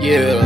Yeah.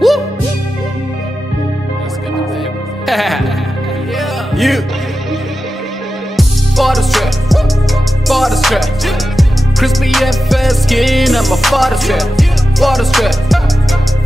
Woo! Let's get the baby. yeah. You. For strap. For strap. Crispy FX King, I'm a for strap. For strap.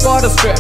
For strap.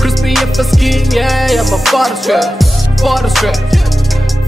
Crispy FX King, yeah, I'm a for strap. For strap.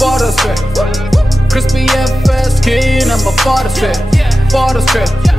For strap. Crispy FX King, I'm a for strap. For strap.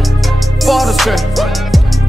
For the strap.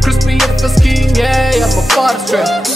Crispy FX King, yeah, I'm a for the strap.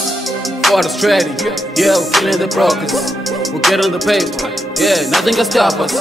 For the strategy, yeah, we're killing the brokers. We'll get on the paper, yeah, nothing can stop us.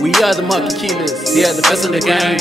We are the market killers, yeah, the best in the game.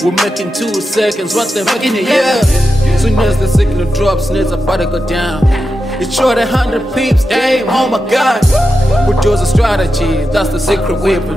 We're making two seconds, what they're making it, yeah. Soon as the signal drops, needs about to go down. It's short a hundred peeps, game, oh my god. We chose a strategy, that's the secret weapon.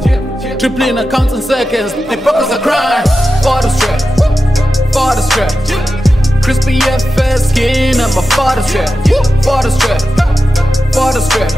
Tripling accounts in seconds, the brokers are crying. For the the. Crispy FX King, for the strap. For the strap, for strap.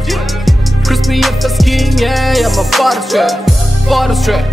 Crispy FX King, yeah, for the strap. For the strap,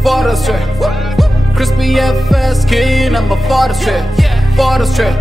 for strap. Crispy FX King, for the strap. For the strap,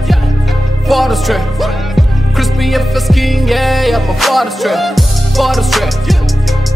for strap. Crispy FX King, yeah, the strap. For the strap,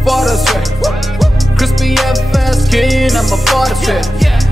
for the strap. Crispy FX King, I'm a for the strap.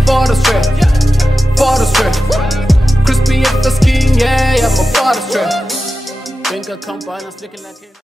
For strap, for the strap. Crispy FX King, yeah, I'm a for the strap. Bank account balance looking like it.